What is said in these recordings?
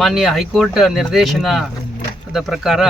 ಮಾನ್ಯ ಹೈಕೋರ್ಟ್ ನಿರ್ದೇಶನದ ಪ್ರಕಾರ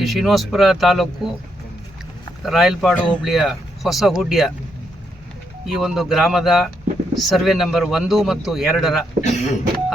ಈ ಶ್ರೀನಿವಾಸಪುರ ತಾಲೂಕು ರಾಯಲ್ಪಾಡು ಹೋಬಳಿಯ ಹೊಸ ಹುಡ್ಯ ಈ ಒಂದು ಗ್ರಾಮದ ಸರ್ವೆ ನಂಬರ್ ಒಂದು ಮತ್ತು ಎರಡರ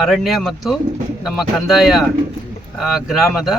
ಅರಣ್ಯ ಮತ್ತು ನಮ್ಮ ಕಂದಾಯ ಗ್ರಾಮದ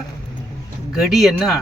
ಗಡಿಯನ್ನು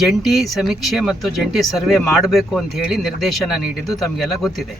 ಜಂಟಿ ಸಮೀಕ್ಷೆ ಮತ್ತು ಜಂಟಿ ಸರ್ವೆ ಮಾಡಬೇಕು ಅಂತ ಹೇಳಿ ನಿರ್ದೇಶನ ನೀಡಿದ್ದು ತಮಗೆಲ್ಲ ಗೊತ್ತಿದೆ.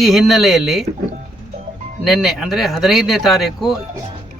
ಈ ಹಿನ್ನೆಲೆಯಲ್ಲಿ ನಿನ್ನೆ, ಅಂದರೆ ಹದಿನೈದನೇ ತಾರೀಕು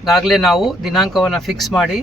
ಈಗಾಗಲೇ ನಾವು ದಿನಾಂಕವನ್ನು ಫಿಕ್ಸ್ ಮಾಡಿ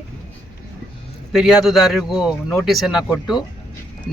ಫಿರ್ಯಾದುದಾರರಿಗೂ ನೋಟಿಸನ್ನು ಕೊಟ್ಟು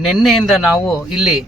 ನಿನ್ನೆಯಿಂದ ನಾವು ಇಲ್ಲಿ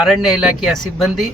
ಅರಣ್ಯ ಇಲಾಖೆಯ ಸಿಬ್ಬಂದಿ,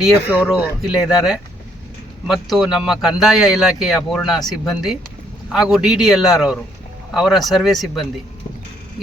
ಡಿ ಎಫ್ ಅವರು ಇಲ್ಲೇ ಇದ್ದಾರೆ ಮತ್ತು ನಮ್ಮ ಕಂದಾಯ ಇಲಾಖೆಯ ಪೂರ್ಣ ಸಿಬ್ಬಂದಿ ಹಾಗೂ ಡಿ ಡಿ ಎಲ್ ಆರ್ ಅವರು, ಅವರ ಸರ್ವೆ ಸಿಬ್ಬಂದಿ.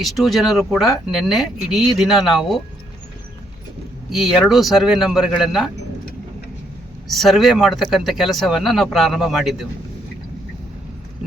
ಇಷ್ಟು ಜನರು ಕೂಡ ನಿನ್ನೆ ಇಡೀ ದಿನ ನಾವು ಈ ಎರಡೂ ಸರ್ವೆ ನಂಬರ್ಗಳನ್ನು ಸರ್ವೆ ಮಾಡ್ತಕ್ಕಂಥ ಕೆಲಸವನ್ನು ನಾವು ಪ್ರಾರಂಭ ಮಾಡಿದ್ದೆವು.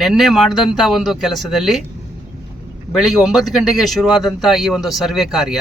ನಿನ್ನೆ ಮಾಡಿದಂಥ ಒಂದು ಕೆಲಸದಲ್ಲಿ ಬೆಳಿಗ್ಗೆ ಒಂಬತ್ತು ಗಂಟೆಗೆ ಶುರುವಾದಂಥ ಈ ಒಂದು ಸರ್ವೆ ಕಾರ್ಯ,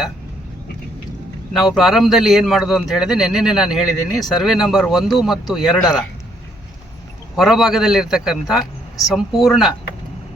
ನಾವು ಪ್ರಾರಂಭದಲ್ಲಿ ಏನು ಮಾಡೋದು ಅಂತ ಹೇಳಿದ್ರೆ ನಿನ್ನೆನೇ ನಾನು ಹೇಳಿದ್ದೀನಿ, ಸರ್ವೆ ನಂಬರ್ ಒಂದು ಮತ್ತು ಎರಡರ ಹೊರಭಾಗದಲ್ಲಿರ್ತಕ್ಕಂಥ ಸಂಪೂರ್ಣ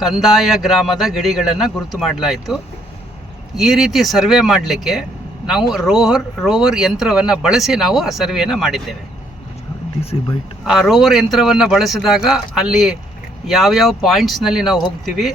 ಕಂದಾಯ ಗ್ರಾಮದ ಗಡಿಗಳನ್ನು ಗುರುತು ಮಾಡಲಾಯಿತು. ಈ ರೀತಿ ಸರ್ವೆ ಮಾಡಲಿಕ್ಕೆ ನಾವು ರೋವರ್ ರೋವರ್ ಯಂತ್ರವನ್ನು ಬಳಸಿ ನಾವು ಆ ಸರ್ವೆಯನ್ನು ಮಾಡಿದ್ದೇವೆ. ಆ ರೋವರ್ ಯಂತ್ರವನ್ನು ಬಳಸಿದಾಗ ಅಲ್ಲಿ ಯಾವ್ಯಾವ ಪಾಯಿಂಟ್ಸ್ನಲ್ಲಿ ನಾವು ಹೋಗ್ತೀವಿ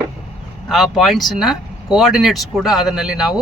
ಆ ಪಾಯಿಂಟ್ಸನ್ನ ಕೋಆರ್ಡಿನೇಟ್ಸ್ ಕೂಡ ಅದರಲ್ಲಿ ನಾವು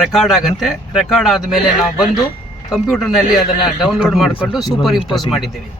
ರೆಕಾರ್ಡ್ ಆಗುತ್ತೆ. ರೆಕಾರ್ಡ್ ಆದಮೇಲೆ ನಾವು ಬಂದು ಕಂಪ್ಯೂಟರ್ನಲ್ಲಿ ಅದನ್ನು ಡೌನ್ಲೋಡ್ ಮಾಡಿಕೊಂಡು ಸೂಪರ್ ಇಂಪೋಸ್ ಮಾಡಿದ್ದೀವಿ.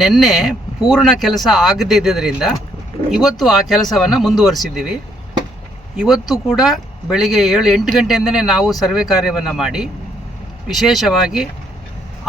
ನಿನ್ನೆ ಪೂರ್ಣ ಕೆಲಸ ಆಗದೇ ಇದ್ದರಿಂದ ಇವತ್ತು ಆ ಕೆಲಸವನ್ನು ಮುಂದುವರಿಸಿದ್ದೀವಿ. ಇವತ್ತು ಕೂಡ ಬೆಳಿಗ್ಗೆ ಏಳು ಎಂಟು ಗಂಟೆಯಿಂದಲೇ ನಾವು ಸರ್ವೆ ಕಾರ್ಯವನ್ನು ಮಾಡಿ ವಿಶೇಷವಾಗಿ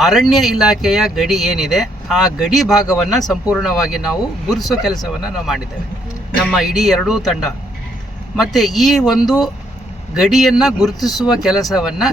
ಅರಣ್ಯ ಇಲಾಖೆಯ ಗಡಿ ಏನಿದೆ, ಆ ಗಡಿ ಭಾಗವನ್ನು ಸಂಪೂರ್ಣವಾಗಿ ನಾವು ಗುರುಸೋ ಕೆಲಸವನ್ನು ನಾವು ಮಾಡಿದ್ದೇವೆ. ನಮ್ಮ ಇಡೀ ಎರಡೂ ತಂಡ. ಮತ್ತು ಈ ಒಂದು ಗಡಿಯನ್ನು ಗುರುತಿಸುವ ಕೆಲಸವನ್ನು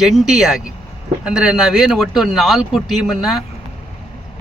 ಜಂಟಿಯಾಗಿ, ಅಂದರೆ ನಾವೇನು ಒಟ್ಟು ನಾಲ್ಕು ಟೀಮನ್ನು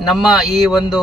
ನಮ್ಮ ಈ ಒಂದು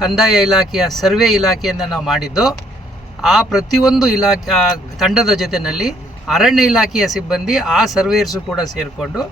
ಕಂದಾಯ ಇಲಾಖೆಯ ಸರ್ವೆ ಇಲಾಖೆಯಿಂದ ನಾವು ಮಾಡಿದ್ದು, ಆ ಪ್ರತಿಯೊಂದು ಇಲಾಖೆ ತಂಡದ ಜೊತೆಯಲ್ಲಿ ಅರಣ್ಯ ಇಲಾಖೆಯ ಸಿಬ್ಬಂದಿ ಆ ಸರ್ವೇಯರ್ಸು ಕೂಡ ಸೇರಿಕೊಂಡು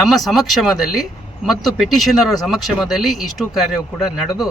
ನಮ್ಮ ಸಮಕ್ಷಮದಲ್ಲಿ ಮತ್ತು ಪೆಟಿಷನರ್ ಸಮಕ್ಷಮದಲ್ಲಿ ಇಷ್ಟು ಕಾರ್ಯವು ಕೂಡ ನಡೆದು,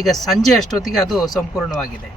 ಈಗ ಸಂಜೆ ಅಷ್ಟೊತ್ತಿಗೆ ಅದು ಸಂಪೂರ್ಣವಾಗಿದೆ.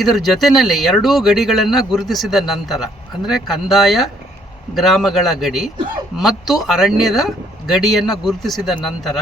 ಇದರ ಜೊತೆಯಲ್ಲಿ ಎರಡೂ ಗಡಿಗಳನ್ನು ಗುರುತಿಸಿದ ನಂತರ, ಅಂದರೆ ಕಂದಾಯ ಗ್ರಾಮಗಳ ಗಡಿ ಮತ್ತು ಅರಣ್ಯದ ಗಡಿಯನ್ನು ಗುರುತಿಸಿದ ನಂತರ,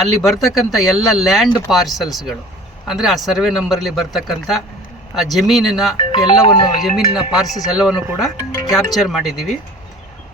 ಅಲ್ಲಿ ಬರ್ತಕ್ಕಂಥ ಎಲ್ಲ ಲ್ಯಾಂಡ್ ಪಾರ್ಸಲ್ಸ್ಗಳು ಅಂದರೆ ಆ ಸರ್ವೆ ನಂಬರಲ್ಲಿ ಬರ್ತಕ್ಕಂಥ ಆ ಜಮೀನಿನ ಎಲ್ಲವನ್ನು, ಜಮೀನಿನ ಪಾರ್ಸಲ್ಸ್ ಎಲ್ಲವನ್ನು ಕೂಡ ಕ್ಯಾಪ್ಚರ್ ಮಾಡಿದ್ದೀವಿ.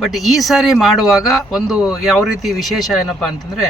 ಬಟ್ ಈ ಸಾರಿ ಮಾಡುವಾಗ ಒಂದು ಯಾವ ರೀತಿ ವಿಶೇಷ ಏನಪ್ಪ ಅಂತಂದರೆ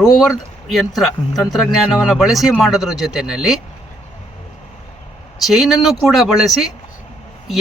ರೋವರ್ ಯಂತ್ರ ತಂತ್ರಜ್ಞಾನವನ್ನು ಬಳಸಿ ಮಾಡೋದ್ರ ಜೊತೆಯಲ್ಲಿ ಚೈನನ್ನು ಕೂಡ ಬಳಸಿ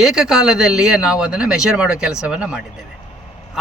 ಏಕಕಾಲದಲ್ಲಿಯೇ ನಾವು ಅದನ್ನು ಮೆಷರ್ ಮಾಡೋ ಕೆಲಸವನ್ನು ಮಾಡಿದ್ದೇವೆ.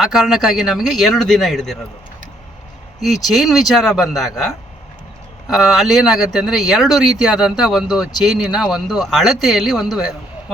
ಆ ಕಾರಣಕ್ಕಾಗಿ ನಮಗೆ ಎರಡು ದಿನ ಹಿಡಿದಿರೋದು. ಈ ಚೈನ್ ವಿಚಾರ ಬಂದಾಗ ಅಲ್ಲಿ ಏನಾಗುತ್ತೆ ಅಂದರೆ ಎರಡು ರೀತಿಯಾದಂಥ ಒಂದು ಚೈನಿನ ಒಂದು ಅಳತೆಯಲ್ಲಿ ಒಂದು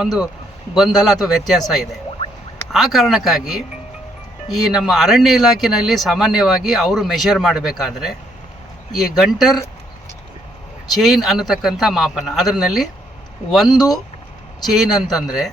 ಒಂದು ಗೊಂದಲ ಅಥವಾ ವ್ಯತ್ಯಾಸ ಇದೆ. ಆ ಕಾರಣಕ್ಕಾಗಿ ಈ ನಮ್ಮ ಅರಣ್ಯ ಇಲಾಖೆಯಲ್ಲಿ ಸಾಮಾನ್ಯವಾಗಿ ಅವರು ಮೆಷರ್ ಮಾಡಬೇಕಾದ್ರೆ ಈ ಗಂಟರ್ ಚೈನ್ ಅನ್ನತಕ್ಕಂಥ ಮಾಪನ. ಅದರಲ್ಲಿ ಒಂದು ಚೈನ್ ಅಂತಂದರೆ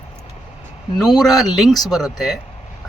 ನೂರ ಲಿಂಕ್ಸ್ ಬರುತ್ತೆ.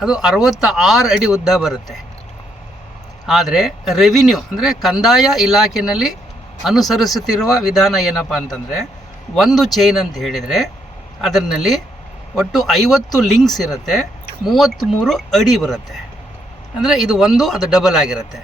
ಅದು ಅರವತ್ತ ಆರು ಅಡಿ ಉದ್ದ ಬರುತ್ತೆ. ಆದರೆ ರೆವಿನ್ಯೂ ಅಂದರೆ ಕಂದಾಯ ಇಲಾಖೆಯಲ್ಲಿ ಅನುಸರಿಸುತ್ತಿರುವ ವಿಧಾನ ಏನಪ್ಪ ಅಂತಂದರೆ ಒಂದು ಚೈನ್ ಅಂತ ಹೇಳಿದರೆ ಅದರಲ್ಲಿ ಒಟ್ಟು ಐವತ್ತು ಲಿಂಕ್ಸ್ ಇರುತ್ತೆ ಮೂವತ್ತ್ಮೂರು ಅಡಿ ಬರುತ್ತೆ. ಅಂದರೆ ಇದು ಒಂದು, ಅದು ಡಬಲ್ ಆಗಿರುತ್ತೆ.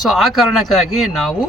ಸೊ ಆ ಕಾರಣಕ್ಕಾಗಿ ನಾವು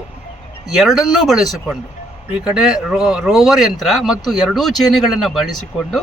ಎರಡನ್ನೂ ಬಳಸಿಕೊಂಡು, ಈ ಕಡೆ ರೋ, ರೋವರ್ ಯಂತ್ರ ಮತ್ತು ಎರಡೂ ಚೇನೆಗಳನ್ನು ಬಳಸಿಕೊಂಡು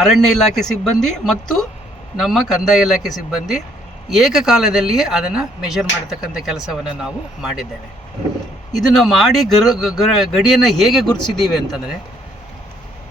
ಅರಣ್ಯ ಇಲಾಖೆ ಸಿಬ್ಬಂದಿ ಮತ್ತು ನಮ್ಮ ಕಂದಾಯ ಇಲಾಖೆ ಸಿಬ್ಬಂದಿ ಏಕಕಾಲದಲ್ಲಿಯೇ ಅದನ್ನು ಮೆಷರ್ ಮಾಡ್ತಕ್ಕಂಥ ಕೆಲಸವನ್ನು ನಾವು ಮಾಡಿದ್ದೇವೆ. ಇದನ್ನು ಮಾಡಿ ಗರ ಗಡಿಯನ್ನು ಹೇಗೆ ಗುರುತಿಸಿದ್ದೀವಿ ಅಂತಂದರೆ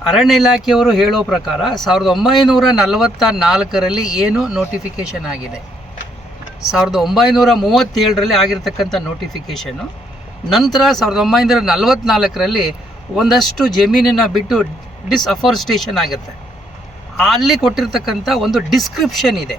ಅರಣ್ಯ ಇಲಾಖೆಯವರು ಹೇಳೋ ಪ್ರಕಾರ ಸಾವಿರದ ಒಂಬೈನೂರ ನಲವತ್ತ ನಾಲ್ಕರಲ್ಲಿ ಏನು ನೋಟಿಫಿಕೇಷನ್ ಆಗಿದೆ? ಸಾವಿರದ ಒಂಬೈನೂರ ಮೂವತ್ತೇಳರಲ್ಲಿ ಆಗಿರ್ತಕ್ಕಂಥ ನೋಟಿಫಿಕೇಷನ್ನು ನಂತರ ಸಾವಿರದ ಒಂಬೈನೂರ ನಲವತ್ತ್ನಾಲ್ಕರಲ್ಲಿ ಒಂದಷ್ಟು ಜಮೀನಿನ ಬಿಟ್ಟು ಡಿಸ್ಅಫಾರೆಸ್ಟೇಷನ್ ಆಗುತ್ತೆ. ಅಲ್ಲಿ ಕೊಟ್ಟಿರ್ತಕ್ಕಂಥ ಒಂದು ಡಿಸ್ಕ್ರಿಪ್ಷನ್ ಇದೆ.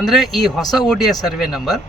ಅಂದರೆ ಈ ಹೊಸ ಓಡಿಯ ಸರ್ವೆ ನಂಬರ್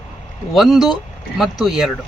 ಒಂದು ಮತ್ತು ಎರಡು.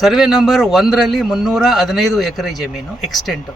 ಸರ್ವೆ ನಂಬರ್ ಒಂದರಲ್ಲಿ ಮುನ್ನೂರ ಹದಿನೈದು ಎಕರೆ ಜಮೀನು ಎಕ್ಸ್ಟೆಂಟು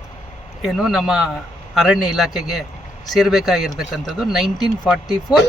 ಏನು ನಮ್ಮ ಅರಣ್ಯ ಇಲಾಖೆಗೆ ಸೇರಬೇಕಾಗಿರ್ತಕ್ಕಂಥದ್ದು ನೈನ್ಟೀನ್ ಫಾರ್ಟಿ ಫೋರ್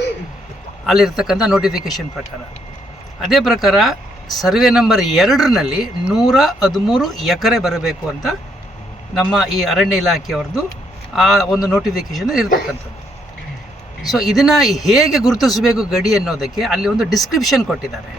ಅಲ್ಲಿರ್ತಕ್ಕಂಥ ನೋಟಿಫಿಕೇಷನ್ ಪ್ರಕಾರ. ಅದೇ ಪ್ರಕಾರ ಸರ್ವೆ ನಂಬರ್ ಎರಡರಲ್ಲಿ ನೂರ ಹದಿಮೂರು ಎಕರೆ ಬರಬೇಕು ಅಂತ ನಮ್ಮ ಈ ಅರಣ್ಯ ಇಲಾಖೆಯವ್ರದ್ದು ಆ ಒಂದು ನೋಟಿಫಿಕೇಶನ್ ಇರತಕ್ಕಂಥದ್ದು. ಸೊ ಇದನ್ನು ಹೇಗೆ ಗುರುತಿಸಬೇಕು ಗಡಿ ಅನ್ನೋದಕ್ಕೆ ಅಲ್ಲಿ ಒಂದು ಡಿಸ್ಕ್ರಿಪ್ಷನ್ ಕೊಟ್ಟಿದ್ದಾರೆ.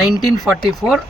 ನೈನ್ಟೀನ್ ಫಾರ್ಟಿ ಫೋರ್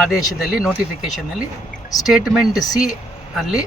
ಆದೇಶದಲ್ಲಿ ನೋಟಿಫಿಕೇಷನಲ್ಲಿ ಸ್ಟೇಟ್ಮೆಂಟ್ ಸಿ ಅಲ್ಲಿ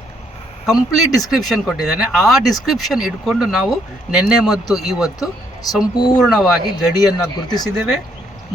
ಕಂಪ್ಲೀಟ್ ಡಿಸ್ಕ್ರಿಪ್ಷನ್ ಕೊಟ್ಟಿದ್ದಾನೆ. ಆ ಡಿಸ್ಕ್ರಿಪ್ಷನ್ ಇಟ್ಕೊಂಡು ನಾವು ನಿನ್ನೆ ಮತ್ತು ಇವತ್ತು ಸಂಪೂರ್ಣವಾಗಿ ಗಡಿಯನ್ನು ಗುರುತಿಸಿದ್ದೇವೆ.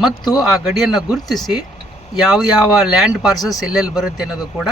ಮತ್ತು ಆ ಗಡಿಯನ್ನು ಗುರುತಿಸಿ ಯಾವ ಯಾವ ಲ್ಯಾಂಡ್ ಪಾರ್ಸಲ್ಸ್ ಎಲ್ಲೆಲ್ಲಿ ಬರುತ್ತೆ ಅನ್ನೋದು ಕೂಡ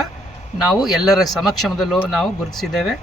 ನಾವು ಎಲ್ಲರ ಸಮಕ್ಷಮದಲ್ಲೂ ನಾವು ಗುರುತಿಸಿದ್ದೇವೆ.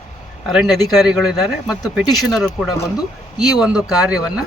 ಅರಣ್ಯ ಅಧಿಕಾರಿಗಳಿದ್ದಾರೆ ಮತ್ತು ಪೆಟಿಷನರು ಕೂಡ ಬಂದು ಈ ಒಂದು ಕಾರ್ಯವನ್ನು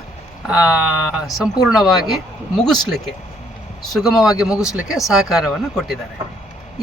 ಸಂಪೂರ್ಣವಾಗಿ ಮುಗಿಸ್ಲಿಕ್ಕೆ, ಸುಗಮವಾಗಿ ಮುಗಿಸ್ಲಿಕ್ಕೆ ಸಹಕಾರವನ್ನು ಕೊಟ್ಟಿದ್ದಾರೆ.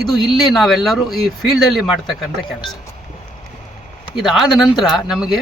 ಇದು ಇಲ್ಲಿ ನಾವೆಲ್ಲರೂ ಈ ಫೀಲ್ಡಲ್ಲಿ ಮಾಡ್ತಕ್ಕಂಥ ಕೆಲಸ. ಇದಾದ ನಂತರ ನಮಗೆ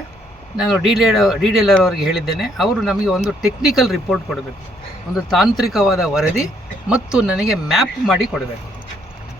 ನಾನು ಡಿಲೇಡ್ ಡಿಡೇಲರ್ ಅವರಿಗೆ ಹೇಳಿದ್ದೇನೆ. ಅವರು ನಮಗೆ ಒಂದು ಟೆಕ್ನಿಕಲ್ ರಿಪೋರ್ಟ್ ಕೊಡಬೇಕು. ಒಂದು ತಾಂತ್ರಿಕವಾದ ವರದಿ ಮತ್ತು ನನಗೆ ಮ್ಯಾಪ್ ಮಾಡಿ ಕೊಡಬೇಕು.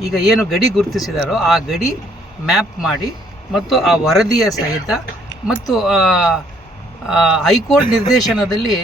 ಈಗ ಏನು ಗಡಿ ಗುರುತಿಸಿದಾರೋ ಆ ಗಡಿ ಮ್ಯಾಪ್ ಮಾಡಿ ಮತ್ತು ಆ ವರದಿಯ ಸಹಿತ ಮತ್ತು ಹೈಕೋರ್ಟ್ ನಿರ್ದೇಶನದಲ್ಲಿ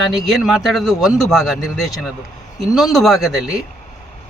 ನಾನೀಗೇನು ಮಾತಾಡೋದು? ಒಂದು ಭಾಗ ನಿರ್ದೇಶನದು ಇನ್ನೊಂದು ಭಾಗದಲ್ಲಿ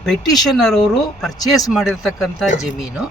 ಪೆಟಿಷನರ್ ಅವರು ಪರ್ಚೇಸ್ ಮಾಡಿರ್ತಕ್ಕಂಥ ಜಮೀನು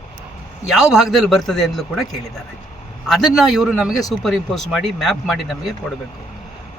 ಯಾವ ಭಾಗದಲ್ಲಿ ಬರ್ತದೆ ಅಂತಲೂ ಕೂಡ ಕೇಳಿದ್ದಾರೆ. ಅದನ್ನು ಇವರು ನಮಗೆ ಸೂಪರ್ ಇಂಪೋಸ್ ಮಾಡಿ, ಮ್ಯಾಪ್ ಮಾಡಿ ನಮಗೆ ಕೊಡಬೇಕು.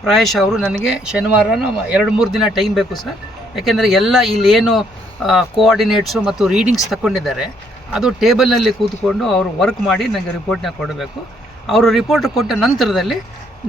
ಪ್ರಾಯಶಃ ಅವರು ನನಗೆ ಶನಿವಾರನೂ ಎರಡು ಮೂರು ದಿನ ಟೈಮ್ ಬೇಕು ಸರ್. ಯಾಕೆಂದರೆ ಎಲ್ಲ ಇಲ್ಲೇನು ಕೋಆರ್ಡಿನೇಟ್ಸು ಮತ್ತು ರೀಡಿಂಗ್ಸ್ ತಗೊಂಡಿದ್ದಾರೆ ಅದು ಟೇಬಲ್ನಲ್ಲಿ ಕೂತ್ಕೊಂಡು ಅವರು ವರ್ಕ್ ಮಾಡಿ ನನಗೆ ರಿಪೋರ್ಟ್ನ ಕೊಡಬೇಕು. ಅವರು ರಿಪೋರ್ಟ್ ಕೊಟ್ಟ ನಂತರದಲ್ಲಿ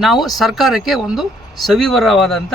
ನಾವು ಸರ್ಕಾರಕ್ಕೆ ಒಂದು ಸವಿವರವಾದಂಥ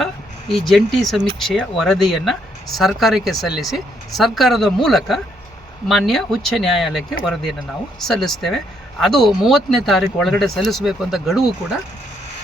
ಈ ಜಂಟಿ ಸಮೀಕ್ಷೆಯ ವರದಿಯನ್ನು ಸರ್ಕಾರಕ್ಕೆ ಸಲ್ಲಿಸಿ, ಸರ್ಕಾರದ ಮೂಲಕ ಮಾನ್ಯ ಉಚ್ಚ ನ್ಯಾಯಾಲಯಕ್ಕೆ ವರದಿಯನ್ನು ನಾವು ಸಲ್ಲಿಸ್ತೇವೆ. ಅದು ಮೂವತ್ತನೇ ತಾರೀಕು ಒಳಗಡೆ ಸಲ್ಲಿಸಬೇಕು ಅಂತ ಗಡುವು ಕೂಡ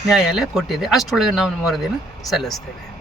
ನ್ಯಾಯಾಲಯ ಕೊಟ್ಟಿದೆ. ಅಷ್ಟರೊಳಗೆ ನಾವು ವರದಿಯನ್ನು ಸಲ್ಲಿಸ್ತೇವೆ.